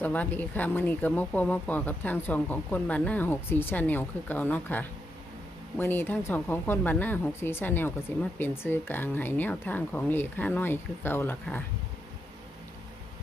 สวัสดีค่ะมื่อนี้ก็มาพบมาพอกับทางช่องของคนบ้านหน้าหกสีชาแนลคือเก่าเนาะค่ะมื่อนี้ทางช่องของคนบ้านหน้าหกสีชาแนลก็สิมาเปลี่ยนซื้อกลางให้แนวทางของเหล็กห้าน้อยคือเก่าละค่ะ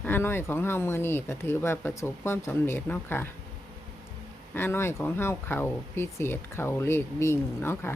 ห้าน้อยของเฮามื่อนี้ก็ถือว่าประสบความสำเร็จเนาะค่ะห้าน้อยของเฮาเข่าพิเศษเข่าเลขวิ่งเนาะค่ะ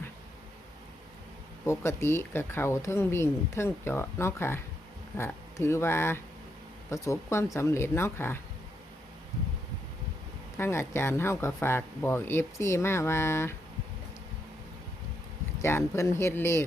ปกติกับเข่าเทิงวิ่งเทิงเจาะเนาะค่ะก็ถือว่าประสบความสำเร็จเนาะค่ะ ทั้งอาจารย์เฮาก็ฝากบอกเอฟซีมาว่า อาจารย์เพิ่นเฮ็ดเลข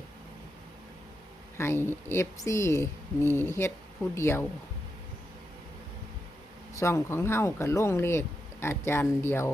ให้เอฟซีนี่เฮ็ดผู้เดียวซ่องของเฮาก็ลงเลข อาจารย์เดียว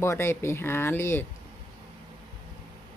บ่ได้ไปหาเลข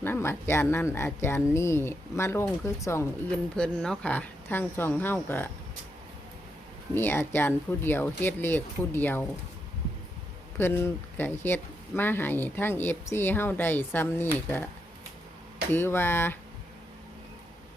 น้ำอาจารย์นั่นอาจารย์นี่มาลงคือซ่องอื่นเพิ่นเนาะค่ะทั้งซ่องเฮาก็มีอาจารย์ผู้เดียวเฮ็ดเลขผู้เดียว พิ่นก็เฮ็ดมาให้ทั้งเอฟซีเฮาได้ซ้ำนี่ก็ ถือว่า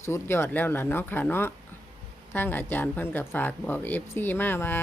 สุดยอดแล้วล่ะเนาะค่ะเนาะทั้งอาจารย์เพิ่นก็ฝากบอกเอฟซีมาว่า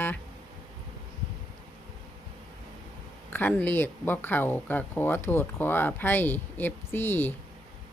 ขั้นเลขบ่เข่าก็ขอโทษขออภัยเอฟซี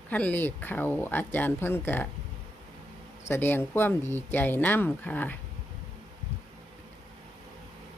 ขั้นเลขเขาอาจารย์เพิ่นก็แสดงความดีใจนํค่ะ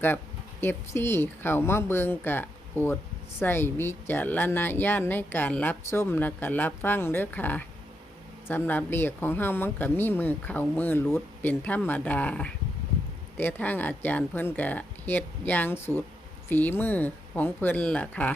กับ เอฟซีเข้ามาเบิงกะโปรดใส่วิจารณญาณในการรับส้มและก็รับฟังเด้อค่ะสำหรับเรียกของเฮามันก็มีมือเข่ามือลุดเป็นธรรมดา แต่ทางอาจารย์เพิ่นก็เฮ็ดยางสุดฝีมือของเพิ่นล่ะค่ะ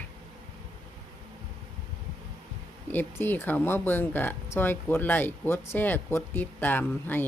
เอฟซีเข้ามาเบิงกะซอยกดไลค์กดแชร์กดติดตามให้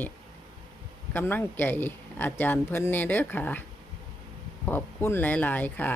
กำลังใจอาจารย์เพิ่นแน่เด้อค่ะ ขอบคุณหลาย ๆ ค่ะ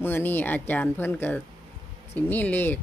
เมื่อนี้อาจารย์เพิ่นก็สิมีเลข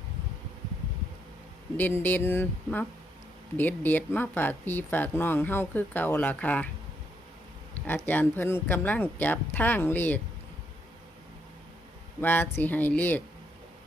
เด่นเด่นมาเด็ดเด็ดมาฝากพี่ฝากน้องเฮาคือเก่าล่ะค่ะ อาจารย์เพิ่นกำลังจับทางเลข ว่าสิให้เลข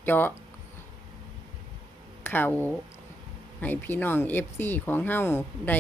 เจาะ เข่าให้พี่น้องเอฟซีของเฮาได้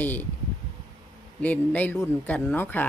เล่นได้รุ่นกันเนาะค่ะ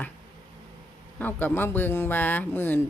เฮากับมาเบิงว่ามื่น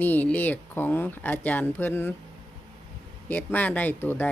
นี่เลขของอาจารย์เพิ่นเฮ็ดมาได้ตัวใด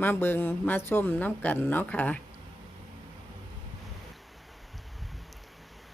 มาเบิงมาชมน้ำกันเนาะค่ะ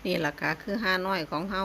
นี่ล่ะค่ะ คือห้าน้อยของเฮา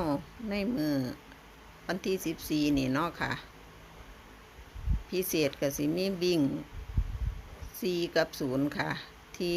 ในมือวันที่สิบสี่นี่เนาะค่ะ พิเศษกับสิมีวิ่งสี่กับศูนย์ค่ะ ที่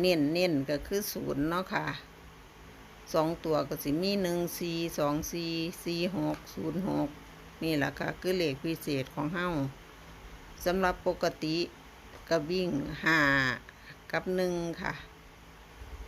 เน้นเน้นก็คือศูนย์เนาะค่ะ สองตัวก็สิมีหนึ่งสี่สองสี่สี่หกศูนย์หกนี่แหละค่ะ คือเลขพิเศษของเฮ้าสำหรับปกติก็วิ่งห้ากับหนึ่งค่ะ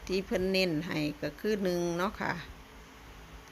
ที่เพิ่นเน้นให้ก็คือหนึ่งเนาะค่ะ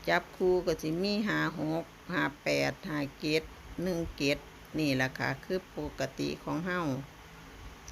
จับคู่ก็สิมีห้าหกห้าแปดห้าเกตหนึ่งเกตนี่แหละค่ะ คือปกติของเฮ้า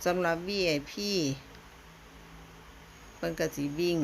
สำหรับ VIP เพิ่นก็สิวิ่ง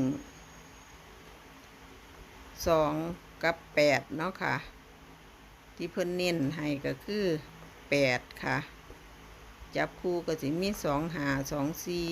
สองกับแปดเนาะค่ะ ที่เพิ่นเน้นให้ก็คือแปดค่ะ จับคู่ก็สิมีสองหาสองสี่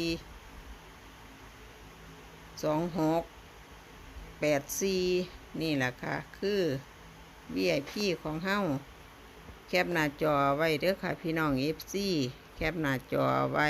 สองหกแปดสี่นี่แหละค่ะ คือ VIP ของเฮาแคปหน้าจอไว้เด้อค่ะ พี่น้อง FC แคปหน้าจอไว้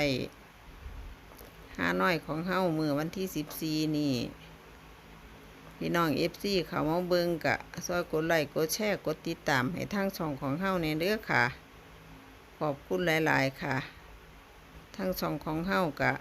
ห้าน้อยของเฮามือวันที่สิบสี่นี่ พี่น้องเอฟซีเขามาเบิงกะซอยกดไลค์กดแชร์กดติดตามให้ทางช่องของเฮาในเด้อค่ะ ขอบคุณหลาย ๆ ค่ะทางช่องของเฮากะ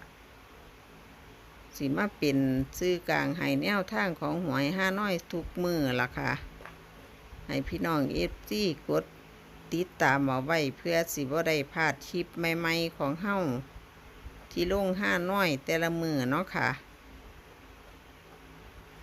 สิมาเป็นซื้อกลางให้แนวทางของหวยห้าน้อยทุกมือล่ะค่ะ ให้พี่น้องเอฟซีกดติดตามเอาไว้เพื่อสิบ่ได้พลาดคลิปใหม่ ๆ ของเฮาที่ลงห้าน้อยแต่ละมือเนาะค่ะ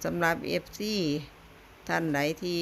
สำหรับ FC ท่านใดที่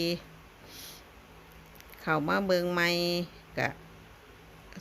เข้ามาเบิงใหม่กะ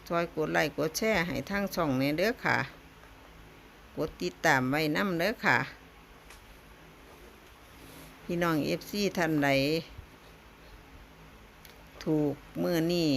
ช่วยกดไลค์กดแชร์ให้ทางช่องในเด้อค่ะ กดติดตามไว้น้ำเด้อค่ะ พี่น้อง FC ท่านใดถูกเมื่อนี่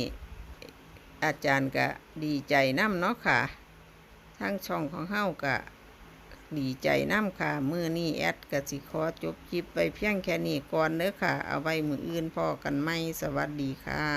อาจารย์ก็ดีใจน้ำเนาะค่ะทางช่องของเฮากะ ดีใจน้ำค่ะ มือนี่แอดกสิคอจบคลิปไปเพียงแค่นี้ก่อนเด้อค่ะ เอาไว้มืออื่นพอกันไหมสวัสดีค่ะ